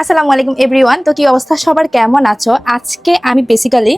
আসসালামু আলাইকুম এভরিওয়ান তো কি অবস্থা? সবার কেমন আছো? আজকে আমি বেসিক্যালি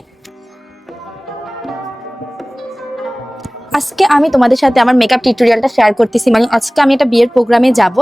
আজকে আমি তোমাদের সাথে আমার মেকআপ টিউটোরিয়ালটা শেয়ার করতেছি। মানে আজকে আমি একটা বিয়ের প্রোগ্রামে যাব।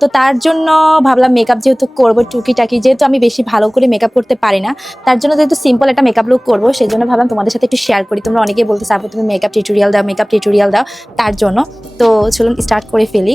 তো তার জন্য ভাবলাম মেকআপ যেহেতু করব, টুকিটাকি, যেহেতু আমি বেশি ভালো করে মেকআপ করতে পারি না, তার জন্য যেহেতু সিম্পল একটা মেকআপ লুক করব সেই জন্য ভাবলাম তোমাদের সাথে একটু শেয়ার করি। তোমরা অনেকেই বলতে চাবো তুমি মেকআপ টিউটোরিয়াল দাও মেকআপ টিউটোরিয়াল দাও, তার জন্য। তো চলুন স্টার্ট করে ফেলি।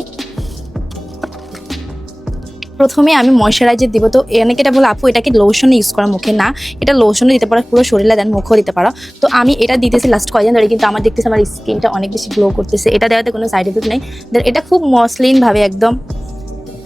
প্রথমে আমি ময়শ্চারাইজার দিব। তো অনেকে এটা বলে আপু এটাকে লোশন ইউজ করা মুখে না। এটা লোশনও দিতে পারো পুরো শরীরে দেন মুখও দিতে পারো। তো আমি এটা দিতেছি লাস্ট কয়েকদিন ধরে কিন্তু আমার দেখতেছি আমার স্কিনটা অনেক বেশি গ্লো করতেছে। এটা দেওয়াতে কোনো সাইড এফেক্ট নেই। Then এটা খুব মসলিনভাবে একদম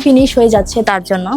ফিনিশ হয়ে যাচ্ছে তার জন্য।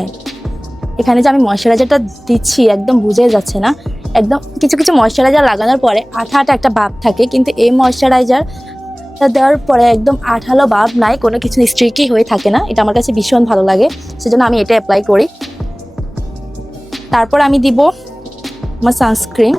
এই, এখানে যে আমি ময়শ্চারাইজারটা দিচ্ছি একদম বুঝে যাচ্ছে না। একদম কিছু কিছু ময়শ্চারাইজার লাগানোর পরে আঠা আঠা একটা ভাব থাকে, কিন্তু এই ময়শ্চারাইজারটা দেওয়ার পরে একদম আঠালো ভাব নাই, কোনো কিছু স্ট্রিকি হয়ে থাকে না। এটা আমার কাছে ভীষণ ভালো লাগে, সেজন্য আমি এটা অ্যাপ্লাই করি। তারপর আমি দিব আমার সানস্ক্রিন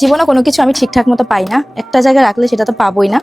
জীবনে কোনো কিছু আমি ঠিকঠাক মতো পাই না, একটা জায়গায় রাখলে সেটা তো পাবোই না।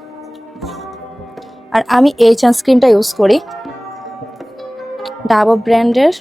আর আমি এই সানস্ক্রিনটা ইউজ করি। ডাবো ব্র্যান্ডের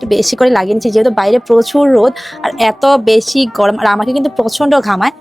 একটু বেশি করে লাগিয়ে নিচ্ছি, যেহেতু বাইরে প্রচুর রোদ আর এত বেশি গরম। আর আমাকে কিন্তু প্রচণ্ড ঘামায়।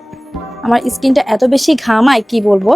আমার স্কিনটা এত বেশি ঘামায়, কি বলব?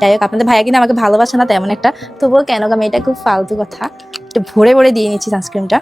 যাই হোক, আপনাদের ভাইয়া কিন্তু আমাকে ভালোবাসে না তেমন একটা। তবুও কেন গামে এটা খুব ফালতু কথা। একটু ভরে ভরে দিয়ে নিচ্ছি সানস্ক্রিনটা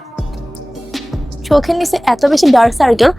চোখের নিচে এত বেশি ডার্ক সার্কেল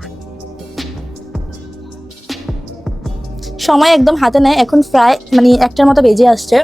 সময় একদম হাতে নেয়, এখন প্রায় মানে একটার মতো বেজে আসছে।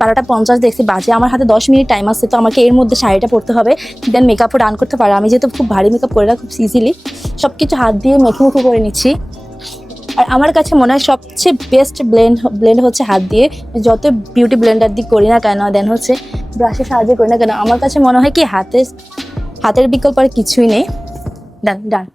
বারোটা পঞ্চাশ দেখছি, বাজে। আমার হাতে দশ মিনিট টাইম আসছে তো আমাকে এর মধ্যে শাড়িটা পরতে হবে দেন মেকআপও রান করতে পারো। আমি যেহেতু খুব ভারী মেকআপ করি না, খুব ইজিলি সব কিছু হাত দিয়ে মেখে মুখে করে নিচ্ছি। আর আমার কাছে মনে হয় সবচেয়ে বেস্ট ব্লেন্ড ব্লেন্ড হচ্ছে হাত দিয়ে। যত বিউটি ব্লেন্ডার দিয়ে করি না কেন দেন হচ্ছে ব্রাশের সাহায্যে করি না কেন, আমার কাছে মনে হয় কি হাতে, হাতের বিকল্প আর কিছুই নেই। ডান ডান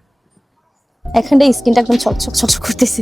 এখানটা স্কিনটা একদম ছকছক ছকছক করতেছে।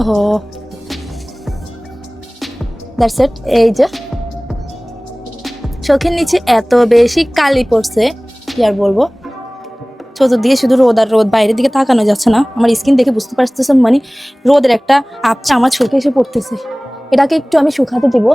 ও ইট এই যে। চোখের নিচে এত বেশি কালি পড়ছে, কি আর বলব? চতুর্দিকে শুধু রোদ আর রোদ, বাইরের দিকে তাকানো যাচ্ছে না। আমার স্কিন দেখে বুঝতে পারতেছে মানে রোদের একটা আপচা আমার চোখে এসে পড়তেছে। এটাকে একটু আমি শুকাতে দিব।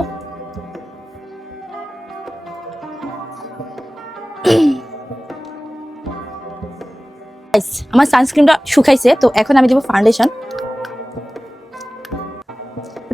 আমার সানস্ক্রিনটা শুকাইছে, তো এখন আমি দেবো ফাউন্ডেশন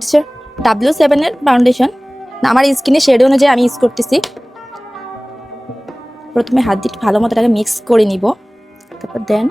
হচ্ছে ডাব্লিউ সেভেনের ফাউন্ডেশন আমার স্কিনের শেড অনুযায়ী আমি ইউজ করতেছি। প্রথমে হাত দিয়ে ভালো মতো টাকা মিক্স করে নিব। তারপর দেন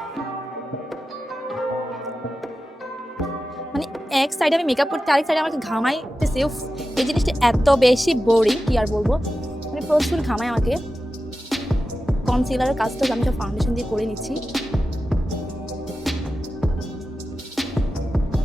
মানে এক সাইডে আমি মেকআপ করতে, আরেক সাইডে আমাকে ঘামাইতেছে। এই জিনিসটা এত বেশি বোরিং কি আর বলব? মানে প্রচুর ঘামায় আমাকে। কনসিলারের কাজটা আমি সব ফাউন্ডেশন দিয়ে করে নিচ্ছি।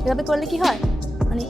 এভাবে করলে কি হয়? মানে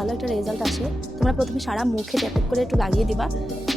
ভালো একটা রেজাল্ট আসে, তোমরা প্রথমে সারা মুখে ট্যাপ করে একটু লাগিয়ে দিবা,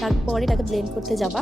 তারপরে এটাকে ব্লেন্ড করতে যাবা।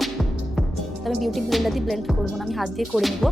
আমি বিউটি ব্লেন্ডার দিয়ে ব্লেন্ড করব না, আমি হাত দিয়ে করে নিব।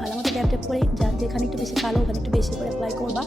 ভালো মতো ট্যাপ ট্যাপ করে যা, যেখানে একটু বেশি কালো, ওখানে একটু বেশি করে অ্যাপ্লাই করবা।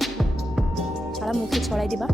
সারা মুখে ছড়াই দিবা।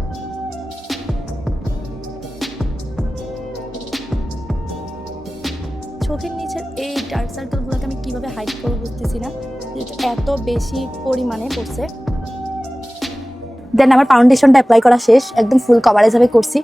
চোখের নিচের এই ডার্ক সার্কেলগুলোকে আমি কীভাবে হাইড করে বুঝতেছি না। এত বেশি পরিমাণে পড়ছে দেন আমার ফাউন্ডেশনটা অ্যাপ্লাই করা শেষ, একদম ফুল কভারেজ ভাবে করছি।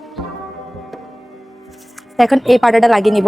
এখন এই পাটাটা লাগিয়ে নিব।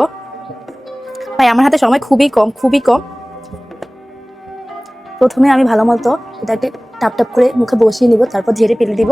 ভাই, আমার হাতে সময় খুবই কম খুবই কম। প্রথমে আমি ভালো মতো এটাকে টাপ টাপ করে মুখে বসিয়ে নিব, তারপর ঝেড়ে ফেলে দিব।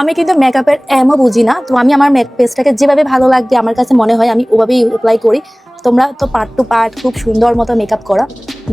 আমি কিন্তু মেকআপের এমও বুঝি না, তো আমি আমার পেজটাকে যেভাবে ভালো লাগবে, আমার কাছে মনে হয় আমি ওভাবেই অ্যাপ্লাই করি। তোমরা তো পার্ট টু পার্ট খুব সুন্দর মতো মেকআপ করা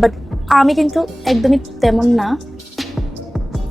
বাট আমি কিন্তু একদমই তেমন না।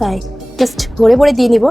তাই জাস্ট ভরে ভরে দিয়ে নিব।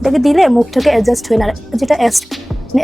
এটাকে দিলে মুখটাকে অ্যাডজাস্ট হয় না যেটা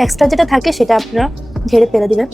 এক্সট্রা যেটা থাকে সেটা আপনারা ঝেড়ে ফেলে দিবেন।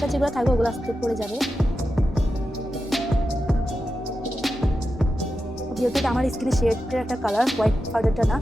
এক্সট্রা যেগুলো থাকবে ওগুলো আস্তে পড়ে যাবে। যেহেতু আমার স্কিনের শেডের একটা কালার হোয়াইট পাউডারটা না।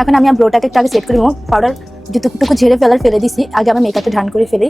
এখন আমি ব্রোটাকে একটু আগে সেট করি পাউডার যেটুকু ঝেড়ে ফেলার ফেলে দিছি, আগে আমার মেকআপটা ঢান করে ফেলি।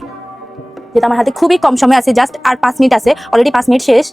যেটা আমার হাতে খুবই কম সময় আছে জাস্ট আর পাঁচ মিনিট আছে অলরেডি পাঁচ মিনিট শেষ।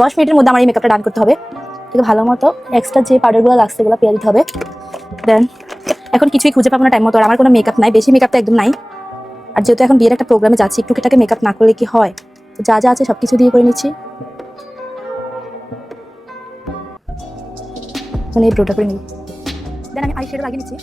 দশ মিনিটের মধ্যে আমার এই মেকআপটা ডান করতে হবে। ঠিক ভালো মতো এক্সট্রা যে পাউডারগুলো লাগছে, এগুলো পেয়ে দিতে হবে। দেন এখন কিছুই খুঁজে পাবো না টাইম মতো, আর আমার কোনো মেকআপ নাই। বেশি মেকআপ তো একদম নাই। আর যেহেতু এখন বিয়ের একটা প্রোগ্রামে যাচ্ছি, একটু টুকিটাকে মেকআপ না করলে কি হয়? যা যা আছে সব কিছু দিয়ে করে নিচ্ছি। মানে এই ব্রোটা করে নিই দেন, আমি আই শেডো লাগিয়ে নিচ্ছি।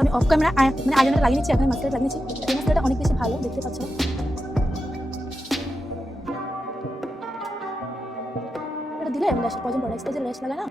আমি অফ ক্যামেরা মানে আইলাইনার লাগিয়ে নিচ্ছি, এখন মাস্কারা লাগিয়ে নিচ্ছি। এই অনেক বেশি ভালো, দেখতে পাচ্ছ।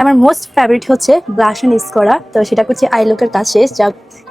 আমার মোস্ট ফেভারিট হচ্ছে ব্লাশ অ্যান্ড ইউজ করা। তো সেটা করছি আই লুকের কাজ শেষ। যা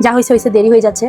যা হয়েছে হয়েছে, দেরি হয়ে যাচ্ছে।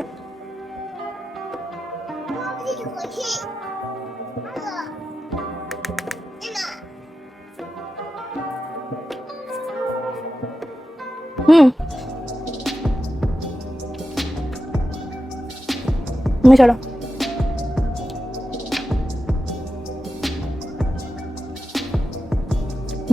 হুম। চলো।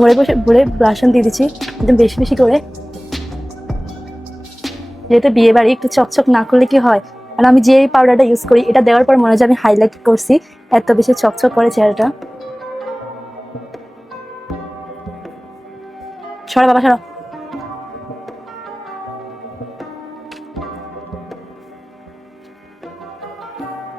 ভরে বসে ভরে ব্লাসন দিয়ে দিচ্ছি একদম বেশি বেশি করে। যেহেতু বিয়ে বাড়ি, একটু চকচক না করলে কি হয়? আর আমি যে পাউডারটা ইউজ করি, এটা দেওয়ার পর মনে হয় আমি হাইলাইট করছি, এত বেশি চকচক করে চেহারাটা। সরো বাবা, সরো।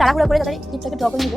তাড়াহুড়া করে তাড়াতাড়ি টিপটাকে ড্র করে নিব।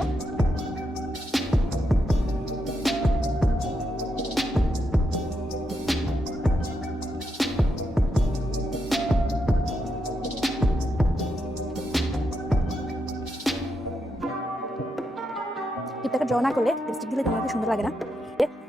লিপটাকে ড্র না করলে লিপস্টিক দিলে একটা সুন্দর লাগে না।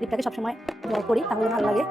লিপটাকে সবসময় ড্র করি, তাহলে ভালো লাগে।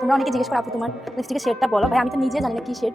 তোমরা অনেকে জিজ্ঞেস করো, আপু, তোমার লিপস্টিকের শেডটা বলো? ভাই, আমি তো নিজে জানি না কি শেড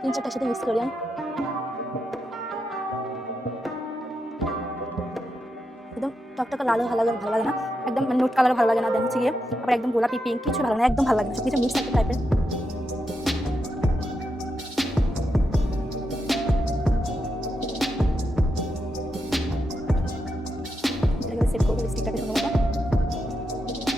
তিন চারটার সাথে ইউজ করি আমি। একদম টকটকা লালও ভালো লাগে ভালো লাগে না। একদম মানে নোট কালার ভালো লাগে না, দেন হচ্ছে গিয়ে আবার একদম গোলাপি পিঙ্ক কিছু ভালো না, একদম ভালো লাগে না। সব কিছু মিক্স একটা টাইপের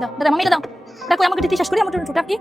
দাও দাদা মামি দাও। এটা আমাকে দিতে শেষ করি আমার টোটা কি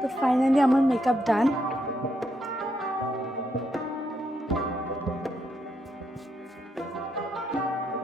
তো ফাইনালি আমার মেকআপ ডান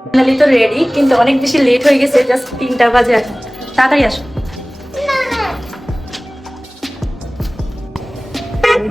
ফাইনালি তো রেডি কিন্তু অনেক বেশি লেট হয়ে গেছে জাস্ট তিনটা বাজে এখন। তাড়াতাড়ি আসো।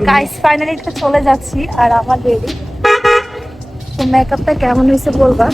গাইস ফাইনালি তো চলে যাচ্ছি আর আমার রেডি তো মেকআপটা কেমন হয়েছে বলবা?